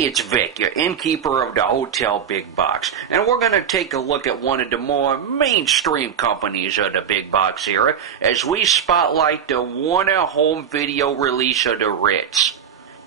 your innkeeper of the Hotel Big Box, and we're going to take a look at one of the more mainstream companies of the Big Box era as we spotlight the Warner home video release of the Ritz.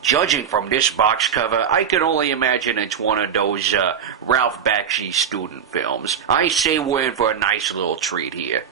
Judging from this box cover, I can only imagine it's one of those uh, Ralph Bakshi student films. I say we're in for a nice little treat here.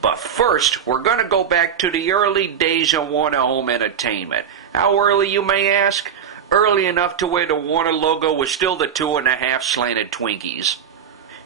But first, we're going to go back to the early days of Warner Home Entertainment. How early, you may ask? Early enough to where the Warner logo was still the two and a half slanted Twinkies.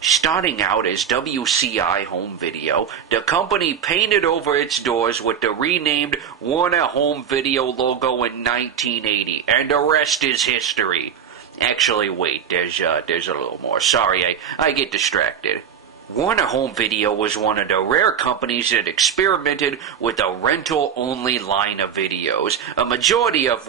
Starting out as WCI Home Video, the company painted over its doors with the renamed Warner Home Video logo in 1980, and the rest is history. Actually, wait, there's uh, there's a little more. Sorry, I, I get distracted. Warner Home Video was one of the rare companies that experimented with a rental only line of videos, a majority of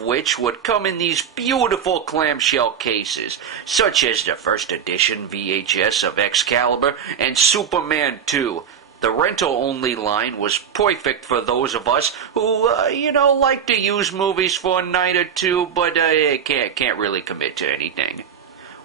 which would come in these beautiful clamshell cases, such as the first edition VHS of Excalibur and Superman 2. The rental only line was perfect for those of us who, uh, you know, like to use movies for a night or two, but uh, can't, can't really commit to anything.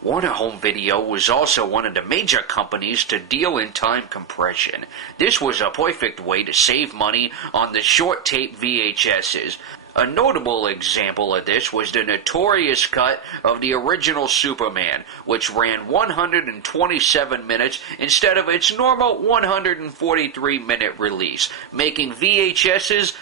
Warner Home Video was also one of the major companies to deal in time compression. This was a perfect way to save money on the short tape VHSs. A notable example of this was the notorious cut of the original Superman, which ran 127 minutes instead of its normal 143 minute release, making VHS's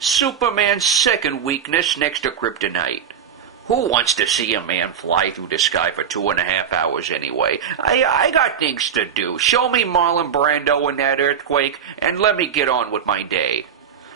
Superman's second weakness next to kryptonite. Who wants to see a man fly through the sky for two and a half hours anyway? I, I got things to do. Show me Marlon Brando in that earthquake, and let me get on with my day.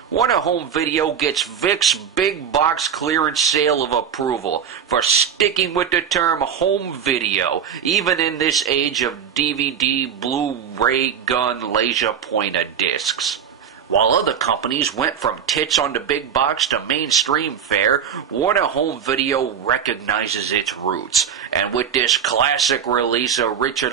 Warner Home Video gets Vic's big box clearance sale of approval for sticking with the term home video, even in this age of DVD, Blu-ray gun, laser pointer discs. While other companies went from tits on the big box to mainstream fare, Warner Home Video recognizes its roots. And with this classic release of Richard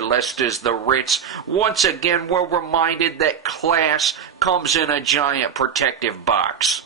Lester's The Ritz, once again we're reminded that class comes in a giant protective box.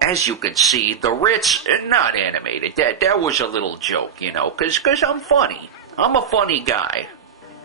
As you can see, The Ritz, not animated. That, that was a little joke, you know, because cause I'm funny. I'm a funny guy.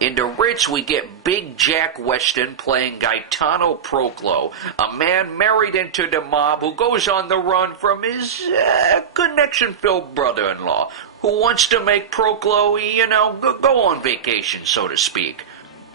In The Ritz, we get Big Jack Weston playing Gaetano Proclo, a man married into the mob who goes on the run from his uh, connection-filled brother-in-law, who wants to make Proclo, you know, go on vacation, so to speak.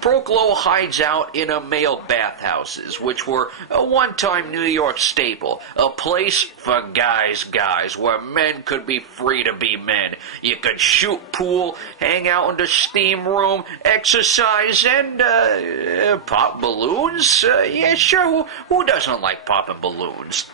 Proclo hides out in a male bathhouses, which were a one-time New York staple, a place for guys, guys, where men could be free to be men. You could shoot pool, hang out in the steam room, exercise, and uh, pop balloons. Uh, yeah, sure. Who, who doesn't like popping balloons?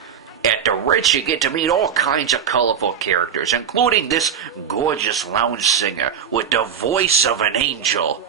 At the Ritz, you get to meet all kinds of colorful characters, including this gorgeous lounge singer with the voice of an angel.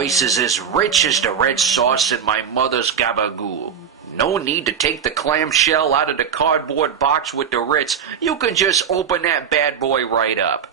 Voice is as rich as the red sauce in my mother's gabagool. No need to take the clamshell out of the cardboard box with the Ritz. You can just open that bad boy right up.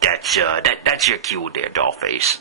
That's uh, that that's your cue there, Dollface.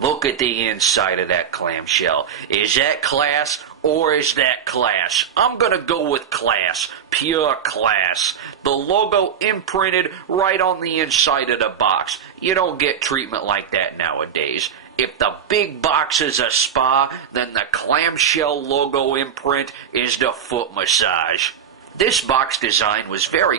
Look at the inside of that clamshell. Is that class or is that class? I'm gonna go with class. Pure class. The logo imprinted right on the inside of the box. You don't get treatment like that nowadays. If the big box is a spa, then the clamshell logo imprint is the foot massage. This box design was very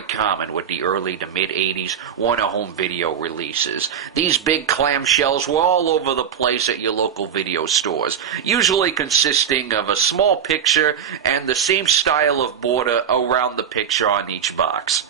common with the early to mid 80s Warner Home Video releases. These big clamshells were all over the place at your local video stores, usually consisting of a small picture and the same style of border around the picture on each box.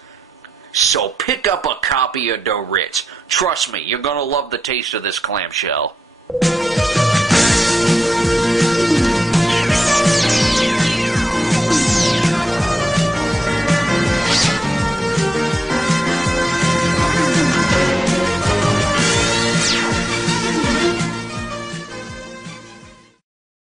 So pick up a copy of The Ritz. Trust me, you're gonna love the taste of this clamshell.